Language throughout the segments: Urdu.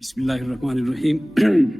بسم اللہ الرحمن الرحیم۔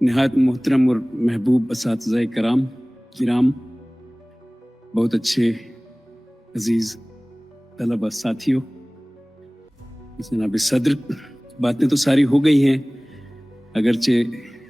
نہایت محترم اور محبوب اساتذہ کرام کرام، بہت اچھے، عزیز طلبہ ساتھیوں، جناب صدر، باتیں تو ساری ہو گئی ہیں، اگرچہ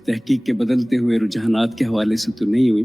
تحقیق کے بدلتے ہوئے رجحانات کے حوالے سے تو نہیں ہوئی۔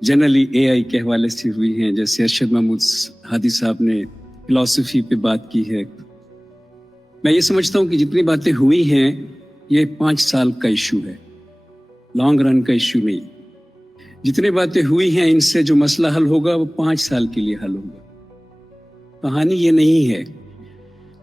جنرلی اے آئی کے حوالے سے ہوئی ہیں، جیسے ارشد محمود ہادی صاحب نے فلاسفی پہ بات کی ہے۔ میں یہ سمجھتا ہوں کہ جتنی باتیں ہوئی ہیں، یہ پانچ سال کا ایشو ہے۔ لانگ رن کا ایشو نہیں۔ جتنی باتیں ہوئی ہیں، ان سے جو مسئلہ حل ہوگا، وہ پانچ سال کے لیے حل ہوگا۔ کہانی یہ نہیں ہے۔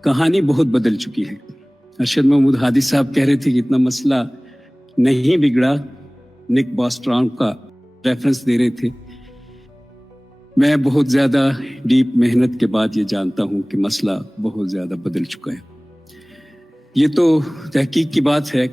کہانی بہت بدل چکی ہے۔ ارشد محمود ہادی صاحب کہہ رہے تھے کہ اتنا مسئلہ نہیں بگڑا۔ نک باسٹرام کا ریفرنس دے رہے تھے۔ میں بہت زیادہ ڈیپ محنت کے بعد یہ جانتا ہوں کہ مسئلہ بہت زیادہ بدل چکا ہے۔ یہ تو تحقیق کی بات ہے۔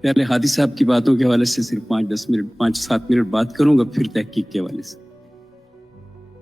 پہلے ہادی صاحب کی باتوں کے حوالے سے صرف پانچ، دس منٹ، پانچ، سات منٹ بات کروں گا، پھر تحقیق کے حوالے سے۔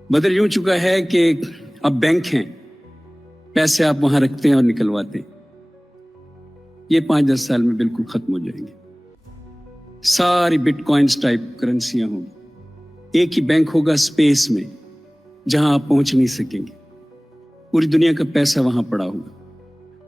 بدل یوں چکا ہے کہ اب بینک ہیں۔ پیسے آپ وہاں رکھتے ہیں اور نکلواتے ہیں۔ یہ پانچ، دس سال میں بالکل ختم ہو جائیں گے۔ ساری بٹ کوائنس ٹائپ کرنسیاں ہوں گی۔ ایک ہی بینک ہوگا اسپیس میں، جہاں آپ پہنچ نہیں سکیں گے۔ پوری دنیا کا پیسہ وہاں پڑا ہوگا۔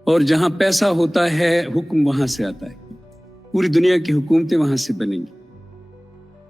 اور جہاں پیسہ ہوتا ہے، حکم وہاں سے آتا ہے۔ پوری دنیا کی حکومتیں وہاں سے بنیں گی۔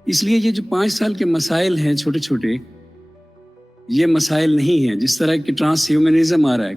اس لیے یہ جو پانچ سال کے مسائل ہیں چھوٹے چھوٹے، یہ مسائل نہیں ہیں۔ جس طرح کی ٹرانس ہیومنزم آ رہا ہے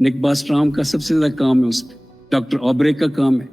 نک باسٹرام کا سب سے زیادہ کام ہے اس پہ۔ ڈاکٹر اوبرے کا کام ہے۔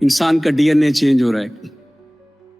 انسان کا ڈی این اے چینج ہو رہا ہے۔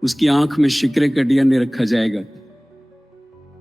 اس کی آنکھ میں شکرے کا ڈی این اے رکھا جائے گا۔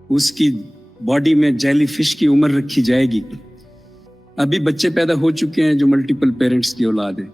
اس کی باڈی میں جیلی فش کی عمر رکھی جائے گی۔ ابھی بچے پیدا ہو چکے ہیں جو ملٹیپل پیرنٹس کی اولاد ہیں،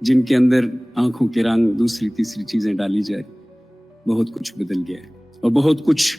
جن کے اندر آنکھوں کے رنگ دوسری تیسری چیزیں ڈالی جائے بہت کچھ بدل گیا ہے۔ اور بہت کچھ۔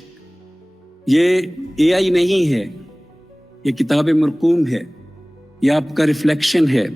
یہ اے آئی نہیں ہے، یہ کتاب مرقوم ہے، یہ آپ کا ریفلیکشن ہے۔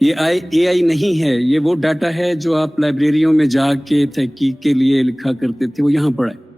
یہ آئی اے آئی نہیں ہے، یہ وہ ڈاٹا ہے جو آپ لائبریریوں میں جا کے تحقیق کے لیے لکھا کرتے تھے، وہ یہاں پڑھا ہے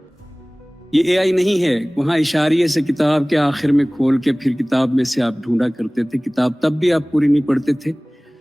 یہ اے آئی نہیں ہے۔ وہاں اشاریے سے کتاب کے آخر میں کھول کے پھر کتاب میں سے آپ ڈھونڈا کرتے تھے۔ کتاب تب بھی آپ پوری نہیں پڑھتے تھے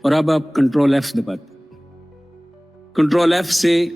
اور اب آپ کنٹرول ایف دباتے کنٹرول ایف سے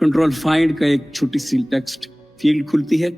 کنٹرول فائنڈ کا ایک چھوٹی سی ٹیکسٹ فیلڈ کھلتی ہے۔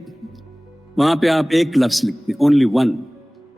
وہاں پہ آپ ایک لفظ لکھتے ہیں اونلی ون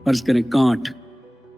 فرض کریں کانٹ۔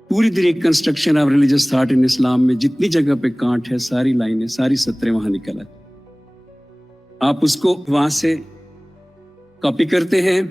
پوری دن construction of religious thought in Islam میں جتنی جگہ پہ کانٹ ہے، ساری لائنیں، ساری سطریں وہاں نکل آتی آپ اس کو وہاں سے کاپی کرتے ہیں۔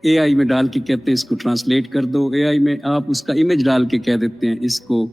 اے آئی میں ڈال کے کہتے ہیں اس کو ٹرانسلیٹ کر دو۔ اے آئی میں آپ اس کا امیج ڈال کے کہہ دیتے ہیں، اس کو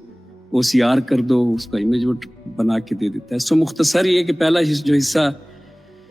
او سی آر کر دو، اس کا امیج وہ بنا کے دے دیتا ہے۔ سو مختصر یہ کہ پہلا جو حصہ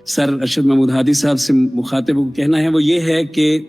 سر ارشد محمود ہادی صاحب سے مخاطب کو کہنا ہے، وہ یہ ہے کہ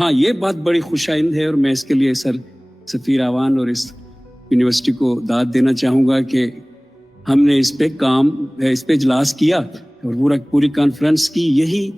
ہاں یہ بات بڑی خوش آئند ہے اور میں اس کے لیے سر سفیر آوان اور اس یونیورسٹی کو داد دینا چاہوں گا کہ ہم نے اس پہ کام، اس پہ اجلاس کیا اور پورا پوری کانفرنس کی۔ یہی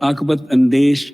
آکبت اندیش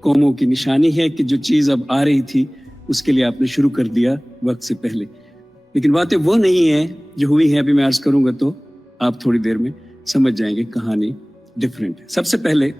قوموں کی نشانی ہے کہ جو چیز اب آ رہی تھی، اس کے لیے آپ نے شروع کر دیا وقت سے پہلے۔ لیکن باتیں وہ نہیں ہیں جو ہوئی ہیں، ابھی میں عرض کروں گا تو آپ تھوڑی دیر میں سمجھ جائیں گے کہانی ڈفرینٹ ہے۔ سب سے پہلے،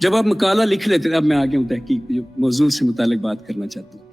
جب آپ مکالہ لکھ لیتے، اب میں آگے ہوں تحقیق جو موضوع سے متعلق بات کرنا چاہتا ہوں۔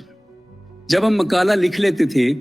جب ہم مکالہ لکھ لیتے تھے،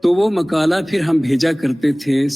تو وہ مکالہ پھر ہم بھیجا کرتے تھے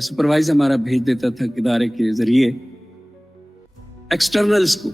سپروائز ہمارا بھیج دیتا تھا ادارے کے ذریعے۔ ایکسٹرنلز کو۔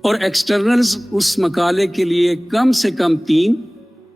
اور ایکسٹرنلز اس مقالے کے لیے کم سے کم تین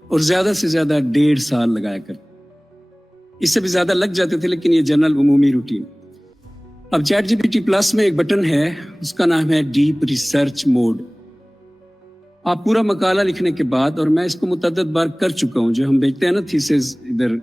اور زیادہ سے زیادہ ڈیڑھ سال لگایا کرتے۔ اس سے بھی زیادہ لگ جاتے تھے لیکن یہ جنرل عمومی روٹین۔ اب chat G P T plus میں ایک بٹن ہے، اس کا نام ہے ڈیپ ریسرچ موڈ آپ پورا مقالہ لکھنے کے بعد، اور میں اس کو متعدد بار کر چکا ہوں، جو ہم بھیجتے ہیں نا تھیسز ادھر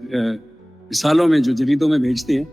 سالوں میں جو جریدوں میں بھیجتے ہیں۔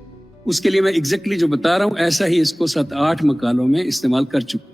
اس کے لیے میں ایگزیکٹلی جو بتا رہا ہوں، ایسا ہی اس کو سات آٹھ مکالوں میں استعمال کر چکا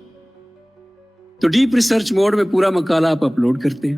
تو ڈیپ ریسرچ موڈ میں پورا مکالہ آپ اپلوڈ کرتے ہیں۔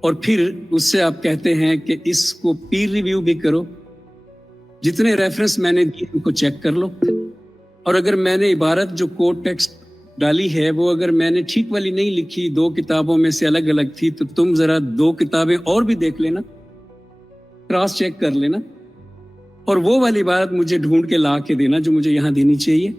اور پھر اس سے آپ کہتے ہیں کہ اس کو پیر ریویو بھی کرو۔ جتنے ریفرنس میں نے دیے، ان کو چیک کر لو۔ اور اگر میں نے عبارت جو کوڈ ٹیکسٹ ڈالی ہے، وہ اگر میں نے ٹھیک والی نہیں لکھی، دو کتابوں میں سے الگ الگ تھی، تو تم ذرا دو کتابیں اور بھی دیکھ لینا کراس چیک کر لینا۔ اور وہ والی بات مجھے ڈھونڈ کے لا کے دینا جو مجھے یہاں دینی چاہیے۔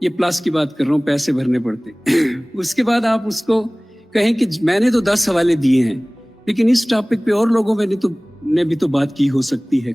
یہ پلس کی بات کر رہا ہوں، پیسے بھرنے پڑتے۔ اس کے بعد آپ اس کو کہیں کہ میں نے تو دس حوالے دیے ہیں، لیکن اس ٹاپک پہ اور لوگوں میں نے تو نے بھی تو بات کی ہو سکتی ہے۔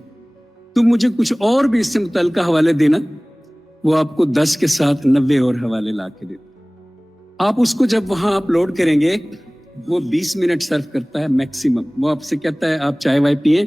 تم مجھے کچھ اور بھی اس سے متعلقہ حوالے دینا۔ وہ آپ کو دس کے ساتھ نوے اور حوالے لا کے دیتے آپ اس کو جب وہاں اپلوڈ کریں گے، وہ بیس منٹ سرو کرتا ہے میکسیمم۔ وہ آپ سے کہتا ہے، آپ چائے وائے پیئیں،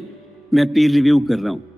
میں پیر ریویو کر رہا ہوں۔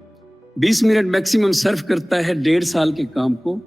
بیس منٹ میکسیمم صرف کرتا ہے ڈیڑھ سال کے کام کو۔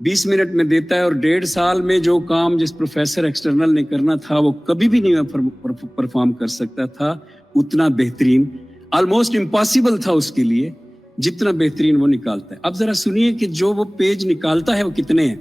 بیس منٹ میں دیتا ہے اور ڈیڑھ سال میں جو کام جس پروفیسر ایکسٹرنل نے کرنا تھا وہ کبھی بھی نہیں پرفارم کر سکتا تھا، اتنا بہترین آلموسٹ امپاسبل تھا اس کے لیے۔ جتنا بہترین وہ نکالتا ہے۔ اب ذرا سنیے کہ جو وہ پیج نکالتا ہے وہ کتنے ہیں۔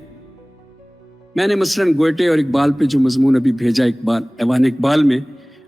میں نے مثلا گوئٹے اور اقبال پہ جو مضمون ابھی بھیجا اقبال، ایوان اقبال میں،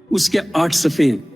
اس کے آٹھ صفحے ہیں۔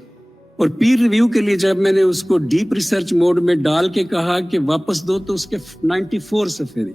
اور پیر ریویو کے لیے جب میں نے اس کو ڈیپ ریسرچ موڈ میں ڈال کے کہا کہ واپس دو تو اس کے نائنٹی فور صفحے دی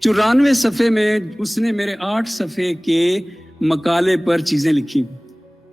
چورانوے صفحے میں اس نے میرے آٹھ صفحے کے مقالے پر چیزیں لکھی۔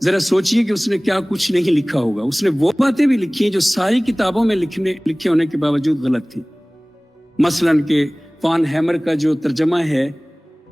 ذرا سوچئے کہ اس نے کیا کچھ نہیں لکھا ہوگا۔ اس نے وہ باتیں بھی لکھی جو ساری کتابوں میں لکھنے، لکھے ہونے کے باوجود غلط تھی مثلا کہ فان ہیمر کا جو ترجمہ ہے،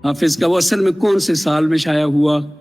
حافظ کا، وہ اصل میں کون سے سال میں شائع ہوا؟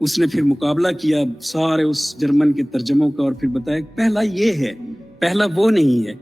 اس نے پھر مقابلہ کیا سارے اس جرمن کے ترجموں کا اور پھر بتایا پہلا یہ ہے، پہلا وہ نہیں ہے۔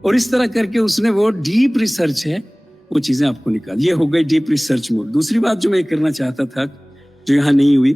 اور اس طرح کر کے اس نے وہ ڈیپ ریسرچ ہے، وہ چیزیں آپ کو نکال، یہ ہو گئی ڈیپ ریسرچ موڈ دوسری بات جو میں کرنا چاہتا تھا، جو یہاں نہیں ہوئی،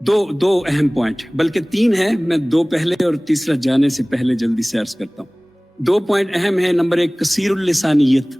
دو دو اہم پوائنٹ بلکہ تین ہیں۔ میں دو پہلے اور تیسرا جانے سے پہلے جلدی سے عرض کرتا ہوں۔ دو پوائنٹ اہم ہیں، نمبر ایک کثیر اللسانیت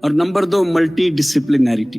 اور نمبر دو ملٹی ڈسپلینریٹی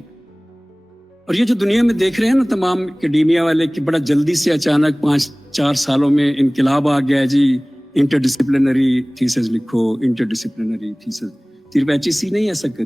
اور یہ جو دنیا میں دیکھ رہے ہیں نا تمام اکیڈیمیا والے کہ بڑا جلدی سے اچانک پانچ چار سالوں میں انقلاب آ گیا جی انٹر ڈسپلنری تھیسز لکھو انٹر ڈسپلنری تھیسز صرف ایچ ای سی نہیں ایسا کری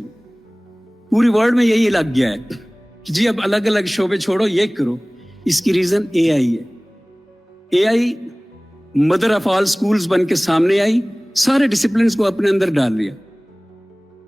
پوری ورلڈ میں یہی لگ گیا ہے کہ جی اب الگ الگ شعبے چھوڑو، یہ کرو۔ اس کی ریزن اے آئی ہے۔ A I mother of all schools بن کے سامنے آئی، سارے ڈسپلنس کو اپنے اندر ڈال لیا۔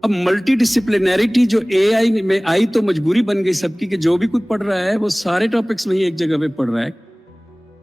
اب ملٹی ڈسپلینریٹی جو اے آئی میں آئی تو مجبوری بن گئی سب کی کہ جو بھی کچھ پڑھ رہا ہے وہ سارے ٹاپکس وہیں ایک جگہ پہ پڑھ رہا ہے۔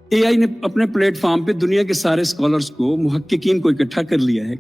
اے آئی نے اپنے پلیٹ فارم پہ دنیا کے سارے اسکالرس کو، محققین کو اکٹھا کر لیا ہے۔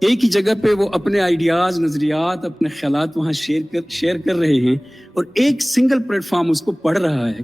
ایک ہی جگہ پہ وہ اپنے آئیڈیاز نظریات، اپنے خیالات وہاں شیئر کر شیئر کر رہے ہیں اور ایک سنگل پلیٹ فارم اس کو پڑھ رہا ہے۔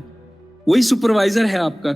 وہی سپروائزر ہے آپ کا۔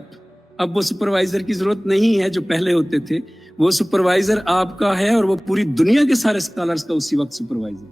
اب وہ سپروائزر کی ضرورت نہیں ہے جو پہلے ہوتے تھے۔ وہ سپروائزر آپ کا ہے اور وہ پوری دنیا کے سارے اسکالرس کا اسی وقت سپروائزر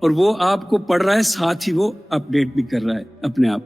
اور وہ آپ کو پڑھ رہا ہے ساتھ ہی وہ اپڈیٹ بھی کر رہا ہے اپنے آپ۔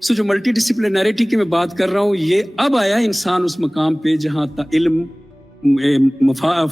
سو so, جو ملٹی ڈسپلینریٹی کی میں بات کر رہا ہوں یہ اب آیا انسان اس مقام پہ جہاں تا علم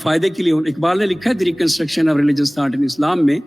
فائدے کے لیے۔ اقبال نے لکھا ہے the reconstruction of religious thought in Islam میں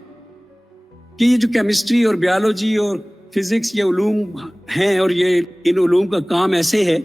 کہ یہ جو کیمسٹری اور بیالوجی اور فزکس یہ علوم ہیں اور یہ ان علوم کا کام ایسے ہے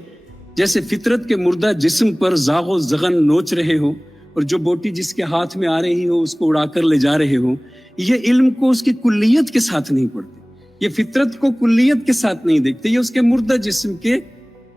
جیسے فطرت کے مردہ جسم پر زاغ و زغن نوچ رہے ہو اور جو بوٹی جس کے ہاتھ میں آ رہی ہو اس کو اڑا کر لے جا رہے ہو یہ علم کو اس کی کلیت کے ساتھ نہیں پڑھتے۔ یہ فطرت کو کلیت کے ساتھ نہیں دیکھتے، یہ اس کے مردہ جسم کے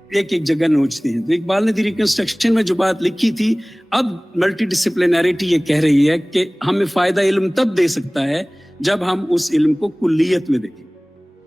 ایک ایک جگہ نوچتے ہیں۔ تو اقبال نے دی ریکنسٹرکشن میں جو بات لکھی تھی، اب ملٹی ڈسپلینریٹی یہ کہہ رہی ہے کہ ہمیں فائدہ علم تب دے سکتا ہے جب ہم اس علم کو کلیت میں دیکھیں۔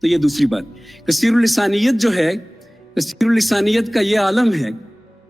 تو یہ دوسری بات۔ کثیر السانیت جو ہے سیکر لسانیت کا یہ عالم ہے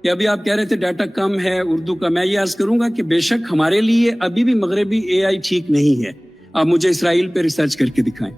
کہ ابھی آپ کہہ رہے تھے ڈیٹا کم ہے، اردو کا، میں یہ عرض کروں گا کہ بے شک ہمارے لیے ابھی بھی مغربی اے آئی ٹھیک نہیں ہے۔ آپ مجھے اسرائیل پہ ریسرچ کر کے دکھائیں۔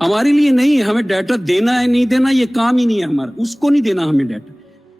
ہمارے لیے نہیں ہمیں ڈیٹا دینا ہے، نہیں دینا، یہ کام ہی نہیں ہے ہمارا۔ اس کو نہیں دینا ہمیں ڈیٹا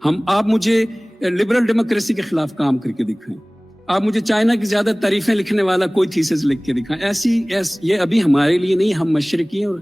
ہم، آپ مجھے لبرل ڈیموکریسی کے خلاف کام کر کے دکھائیں۔ آپ مجھے چائنا کی زیادہ تعریفیں لکھنے والا کوئی تھیسز لکھ کے دکھائیں۔ ایسی، ایس، یہ ابھی ہمارے لیے نہیں، ہم مشرقی ہیں اور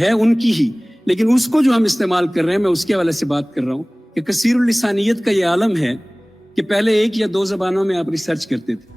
ہے ان کی ہی۔ لیکن اس کو جو ہم استعمال کر رہے ہیں، میں اس کے حوالے سے بات کر رہا ہوں کہ کثیر السانیت کا یہ عالم ہے کہ پہلے ایک یا دو زبانوں میں آپ ریسرچ کرتے تھے۔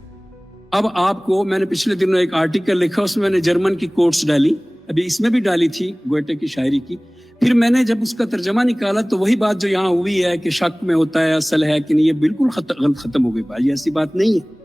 اب آپ کو، میں نے پچھلے دنوں ایک آرٹیکل لکھا، اس میں میں نے جرمن کی کوٹس ڈالی۔ ابھی اس میں بھی ڈالی تھی گوئٹے کی شاعری کی۔ پھر میں نے جب اس کا ترجمہ نکالا تو وہی بات جو یہاں ہوئی ہے کہ شک میں ہوتا ہے، اصل ہے کہ نہیں، یہ بالکل غلط ختم ہو گئی۔ بھائی، ایسی بات نہیں ہے۔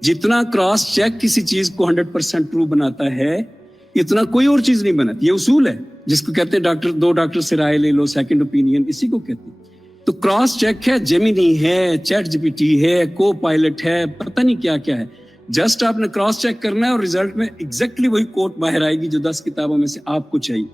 جتنا کراس چیک کسی چیز کو ہنڈریڈ پرسینٹ ٹرو بناتا ہے اتنا کوئی اور چیز نہیں بنا یہ اصول ہے۔ جس کو کہتے ہیں ڈاکٹر، دو ڈاکٹر سے رائے لے لو سیکنڈ اوپینین اسی کو کہتے ہیں۔ تو کراس چیک ہے جیمینی ہے چیٹ جی پی ٹی ہے کو پائلٹ ہے، پتہ نہیں کیا کیا ہے۔ جسٹ آپ نے کراس چیک کرنا ہے اور ریزلٹ میں ایگزیکٹلی وہی کوٹ باہر آئے گی جو دس کتابوں میں سے آپ کو چاہیے۔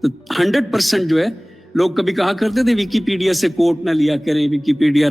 تو ہنڈریڈ پرسینٹ جو ہے، لوگ کبھی کہا کرتے تھے وکیپیڈیا سے کوٹ نہ لیا کریں وکیپیڈیا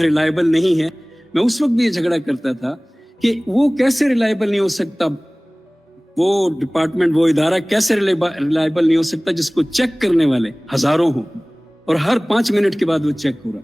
ریلائبل نہیں ہے۔ میں اس وقت بھی یہ جھگڑا کرتا تھا کہ وہ کیسے ریلائبل نہیں ہو سکتا۔ وہ ڈپارٹمنٹ وہ ادارہ کیسے ریلائبل نہیں ہو سکتا جس کو چیک کرنے والے ہزاروں ہوں؟ اور ہر پانچ منٹ کے بعد وہ چیک ہو رہا۔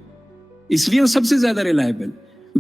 اس لیے وہ سب سے زیادہ ریلائبل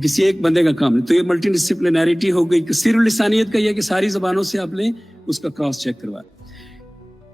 کسی ایک بندے کا کام نہیں۔ تو یہ ملٹی ڈسپلینیرٹی ہو گئی سیر السانیت کا یہ کہ ساری زبانوں سے آپ لیں، اس کا کراس چیک کروا۔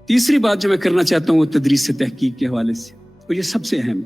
تیسری بات جو میں کرنا چاہتا ہوں، وہ تدریس سے تحقیق کے حوالے سے۔ اور یہ سب سے اہم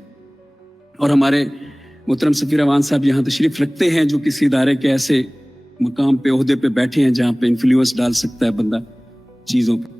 اور ہمارے محترم سفیر اوان صاحب یہاں تشریف رکھتے ہیں، جو کسی ادارے کے ایسے مقام پہ عہدے پہ بیٹھے ہیں جہاں پہ انفلوئنس ڈال سکتا ہے بندہ چیزوں پہ۔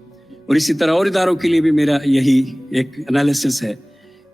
اور اسی طرح اور اداروں کے لیے بھی میرا یہی ایک انالیسس ہے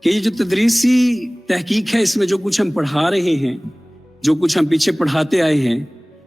کہ یہ جو تدریسی تحقیق ہے، اس میں جو کچھ ہم پڑھا رہے ہیں، جو کچھ ہم پیچھے پڑھاتے آئے ہیں،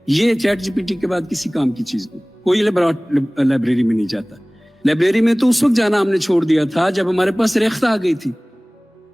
یہ چیٹ جی پی ٹی کے بعد کسی کام کی چیز نہیں۔ کوئی لائبریری میں نہیں جاتا۔ لائبریری میں تو اس وقت جانا ہم نے چھوڑ دیا تھا جب ہمارے پاس ریختہ آ گئی تھی۔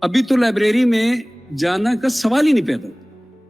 ابھی تو لائبریری میں جانا کا سوال ہی نہیں پیدا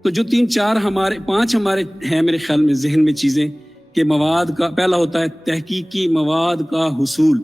تو جو تین چار ہمارے پانچ ہمارے ہیں میرے خیال میں ذہن میں چیزیں کہ مواد کا پہلا ہوتا ہے تحقیقی مواد کا حصول۔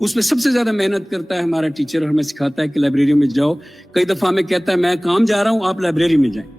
اس میں سب سے زیادہ محنت کرتا ہے ہمارا ٹیچر اور ہمیں سکھاتا ہے کہ لائبریری میں جاؤ۔ کئی دفعہ ہمیں کہتا ہے، میں کام جا رہا ہوں، آپ لائبریری میں جائیں۔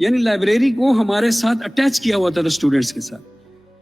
یعنی لائبریری کو ہمارے ساتھ اٹیچ کیا ہوا تھا اسٹوڈینٹس کے ساتھ۔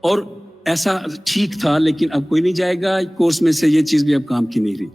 اور ایسا ٹھیک تھا، لیکن اب کوئی نہیں جائے گا۔ کورس میں سے یہ چیز بھی اب کام کی نہیں رہی۔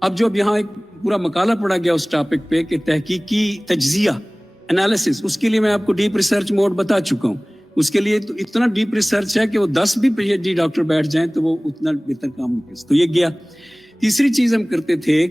اب جو اب یہاں ایک پورا مقالہ پڑا گیا اس ٹاپک پہ کہ تحقیقی تجزیہ۔ انالیسس اس کے لیے میں آپ کو ڈیپ ریسرچ موڈ بتا چکا ہوں. اس کے لیے تو اتنا ڈیپ ریسرچ ہے کہ وہ دس بھی پی ایچ ڈی ڈاکٹر بیٹھ جائیں تو وہ اتنا بہتر کام نہیں کر تو یہ گیا. تیسری چیز ہم کرتے تھے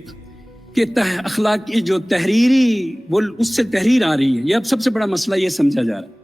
کہ اخلاقی جو تحریری، وہ اس سے تحریر آ رہی ہے. یہ اب سب سے بڑا مسئلہ یہ سمجھا جا رہا ہے.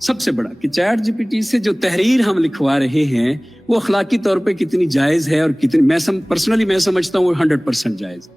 سب سے بڑا کہ چیٹ جی پی ٹی سے جو تحریر ہم لکھوا رہے ہیں، وہ اخلاقی طور پہ کتنی جائز ہے اور کتنی میں پرسنلی میں سمجھتا ہوں وہ ہنڈریڈ پرسینٹ جائز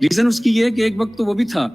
ریزن اس کی یہ ہے کہ ایک وقت تو وہ بھی تھا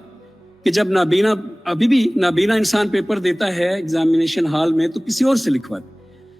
کہ جب نابینا ابھی بھی نابینا انسان پیپر دیتا ہے ایگزامینیشن ہال میں، تو کسی اور سے لکھواتا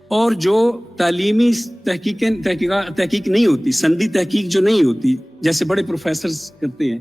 اور جو تعلیمی تحقیق تحقیق نہیں ہوتی سندی تحقیق جو نہیں ہوتی، جیسے بڑے پروفیسر کرتے ہیں،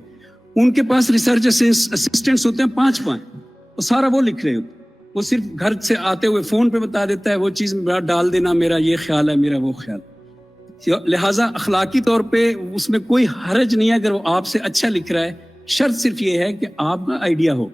ان کے پاس ریسرچ اسسٹنٹس ہوتے ہیں پانچ پانچ۔ وہ سارا وہ لکھ رہے ہوتے وہ صرف گھر سے آتے ہوئے فون پہ بتا دیتا ہے، وہ چیز ڈال دینا، میرا یہ خیال ہے، میرا وہ خیال لہٰذا اخلاقی طور پہ اس میں کوئی حرج نہیں ہے، اگر وہ آپ سے اچھا لکھ رہا ہے شرط صرف یہ ہے کہ آپ کا آئیڈیا ہو۔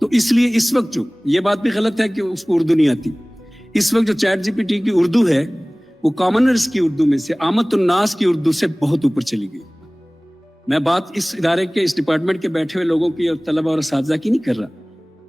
تو اس لیے اس وقت جو، یہ بات بھی غلط ہے کہ اس کو اردو نہیں آتی۔ اس وقت جو چیٹ جی پی ٹی کی اردو ہے، وہ کامنرس کی اردو میں سے آمد الناس کی اردو سے بہت اوپر چلی گئی۔ میں بات اس ادارے کے، اس ڈپارٹمنٹ کے بیٹھے ہوئے لوگوں کی اور طلبا اور اساتذہ کی نہیں کر رہا۔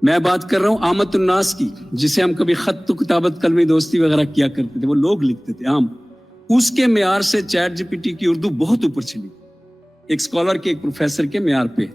میں بات کر رہا ہوں آمد الناس کی، جسے ہم کبھی خط و کتابت، کلمی دوستی وغیرہ کیا کرتے تھے، وہ لوگ لکھتے تھے۔ عام۔ اس کے معیار سے چیٹ جی پی ٹی کی اردو بہت اوپر چلی گئی۔ ایک اسکالر کے، ایک پروفیسر کے معیار پہ۔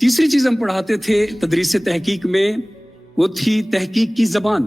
تیسری چیز ہم پڑھاتے تھے تدریس تحقیق میں، وہ تھی تحقیق کی زبان۔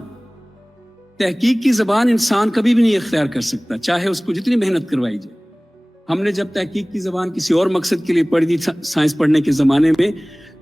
تحقیق کی زبان انسان کبھی بھی نہیں اختیار کر سکتا، چاہے اس کو جتنی محنت کروائی جائے۔ ہم نے جب تحقیق کی زبان کسی اور مقصد کے لیے پڑھی تھی سائنس پڑھنے کے زمانے میں،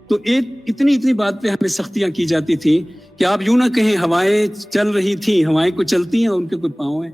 تو ایک اتنی اتنی بات پہ ہمیں سختیاں کی جاتی تھیں کہ آپ یوں نہ کہیں ہوائیں چل رہی تھیں، ہوائیں کو چلتی ہیں ان کے کوئی پاؤں ہیں۔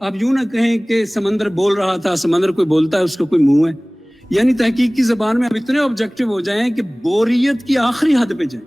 آپ یوں نہ کہیں کہ سمندر بول رہا تھا، سمندر کوئی بولتا ہے، اس کا کوئی منہ ہے۔ یعنی تحقیق کی زبان میں اب اتنے آبجیکٹو ہو جائیں کہ بوریت کی آخری حد پہ جائیں۔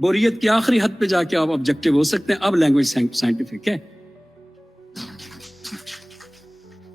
بوریت کی آخری حد پہ جا کے آپ آبجیکٹو ہو سکتے ہیں۔ اب لینگویج سائنٹیفک ہے۔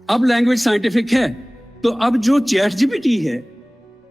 اب لینگویج سائنٹیفک ہے۔ تو اب جو چیٹ جی پی ٹی ہے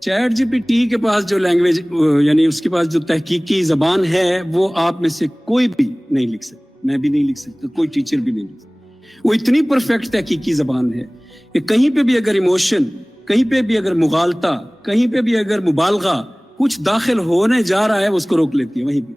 چیٹ جی پی ٹی کے پاس جو لینگویج یعنی اس کے پاس جو تحقیقی زبان ہے، وہ آپ میں سے کوئی بھی نہیں لکھ سکتا۔ میں بھی نہیں لکھ سکتا، کوئی ٹیچر بھی نہیں لکھ سکتا۔ وہ اتنی پرفیکٹ تحقیقی زبان ہے کہ کہیں پہ بھی اگر ایموشن کہیں پہ بھی اگر مغالتا کہیں پہ بھی اگر مبالغہ کچھ داخل ہونے جا رہا ہے، وہ اس کو روک لیتی ہے، وہیں بھی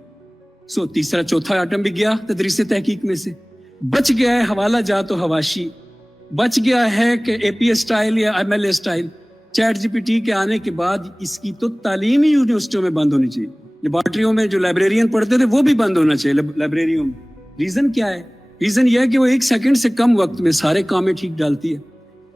سو تیسرا، چوتھا آٹم بھی گیا تدریس تحقیق میں سے۔ بچ گیا ہے حوالہ جات و حواشی۔ بچ گیا ہے کہ اے پی اسٹائل یا M L A style chat G P T کے آنے کے بعد اس کی تو تعلیمی یونیورسٹیوں میں بند ہونی چاہیے۔ لیبارٹریوں میں جو لائبریرین پڑھتے تھے، وہ بھی بند ہونا چاہیے لائبریریوں میں۔ ریزن کیا ہے؟ ریزن یہ ہے کہ وہ ایک سیکنڈ سے کم وقت میں سارے کامیں ٹھیک ڈالتی ہے۔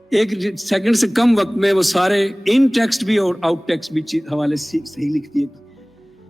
ایک سیکنڈ سے کم وقت میں وہ سارے ان ٹیکسٹ بھی اور آؤٹ ٹیکسٹ بھی حوالے سے صحیح لکھتی ہے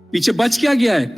پیچھے بچ کیا گیا ہے؟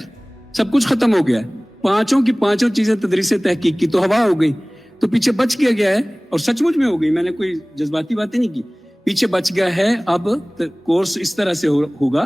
سب کچھ ختم ہو گیا ہے۔ پانچوں کی پانچوں چیزیں تدریس تحقیق کی تو ہوا ہو گئی۔ تو پیچھے بچ کیا گیا ہے اور سچ مچ میں ہو گئی۔ میں نے کوئی جذباتی باتیں نہیں کی۔ پیچھے بچ گیا ہے۔ اب کورس اس طرح سے ہوگا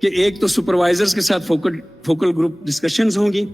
کہ ایک تو سپروائزر کے ساتھ فوکل فوکل گروپ ڈسکشنز ہوں گی۔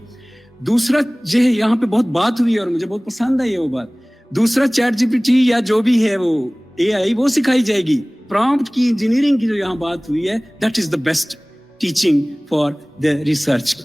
دوسرا جو ہے، یہاں پہ بہت بات ہوئی ہے اور مجھے بہت پسند ہے وہ بات۔ دوسرا چیٹ جی پی ٹی یا جو بھی ہے وہ اے آئی وہ سکھائی جائے گی۔ پرامپٹ کی انجینئرنگ کی جو یہاں بات ہوئی ہے that is the best teaching for the research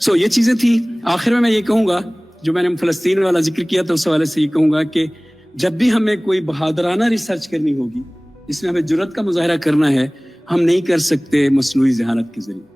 so یہ چیزیں تھی آخر میں میں یہ کہوں گا، جو میں نے فلسطین والا ذکر کیا تھا، اس حوالے سے یہ کہوں گا کہ جب بھی ہمیں کوئی بہادرانہ ریسرچ کرنی ہوگی جس میں ہمیں جرت کا مظاہرہ کرنا ہے، ہم نہیں کر سکتے مصنوعی ذہانت کے ذریعے۔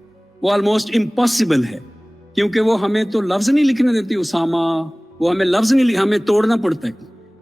وہ آلموسٹ امپاسبل ہے، کیونکہ وہ ہمیں تو لفظ نہیں لکھنے دیتی، اسامہ وہ ہمیں لفظ نہیں ہمیں توڑنا پڑتا ہے۔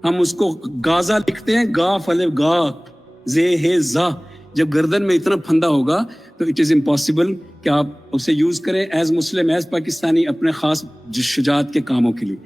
ہم اس کو گازا لکھتے ہیں، گا فل گا، زے ہے زا۔ جب گردن میں اتنا پھندا ہوگا تو اٹ از امپاسبل کہ آپ اسے یوز کریں ایز مسلم ایز پاکستانی اپنے خاص شجاعت کے کاموں کے لیے۔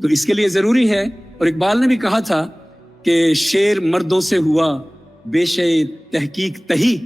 تو اس کے لیے ضروری ہے، اور اقبال نے بھی کہا تھا کہ شیر مردوں سے ہوا، بے شے تحقیق تہی۔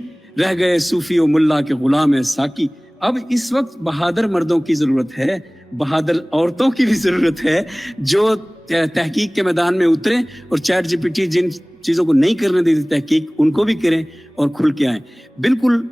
رہ گئے صوفی و ملا کے غلام ہے ساکی۔ اب اس وقت بہادر مردوں کی ضرورت ہے بہادر عورتوں کی بھی ضرورت ہے جو تحقیق کے میدان میں اتریں اور چیٹ جی پی ٹی جن چیزوں کو نہیں کرنے دیتی تحقیق، ان کو بھی کریں اور کھل کے آئیں۔ بالکل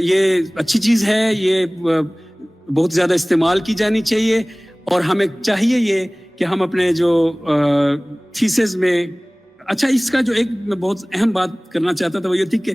یہ اچھی چیز ہے، یہ بہت زیادہ استعمال کی جانی چاہیے اور ہمیں چاہیے یہ کہ ہم اپنے جو تھیسز میں اچھا اس کا جو ایک میں بہت اہم بات کرنا چاہتا تھا وہ یہ تھی کہ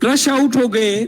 کرش آؤٹ ہو گئے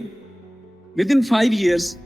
ود ان فائیو ایئرس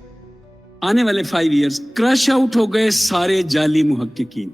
آنے والے فائیو ایئرس کرش آؤٹ ہو گئے سارے جعلی محققین۔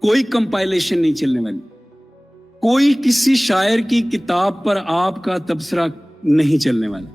کوئی کمپائلیشن نہیں چلنے والی۔ کوئی کسی شاعر کی کتاب پر آپ کا تبصرہ نہیں چلنے والا۔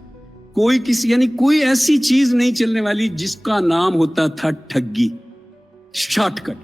کوئی کسی یعنی کوئی ایسی چیز نہیں چلنے والی جس کا نام ہوتا تھا ٹھگی۔ Short cut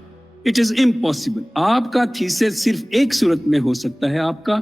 it is impossible آپ کا تھیسس صرف ایک صورت میں ہو سکتا ہے آپ کا،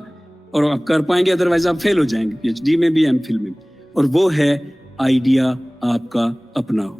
اور آپ کر پائیں گے ادروائز آپ فیل ہو جائیں گے۔ پی ایچ ڈی میں بھی ایم فل میں بھی۔ اور وہ ہے آئیڈیا آپ کا اپنا ہو۔